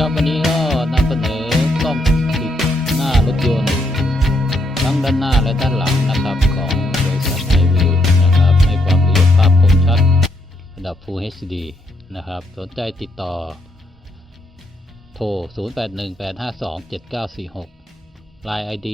ครับวันนี้ก็นำเสนอกล้องติดหน้ารถยนต์ทั้งด้านหน้าและด้านหลังนะครับของบริษัทไอวิวนะครับให้ความละเอียดภาพคมชัดระดับ Full HD นะครับ สนใจติดต่อ โทร 0818527946 Line ID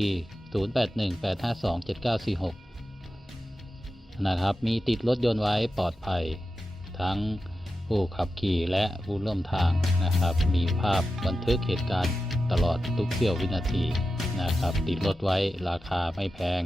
0818527946 นะครับ มีติดรถยนต์ไว้ปลอดภัยทั้ง ผู้ขับขี่และผู้ร่วมทางนะครับ มีภาพบันทึกเหตุการณ์ตลอดทุกเสี้ยววินาทีนะครับ ติดรถไว้ราคาไม่แพง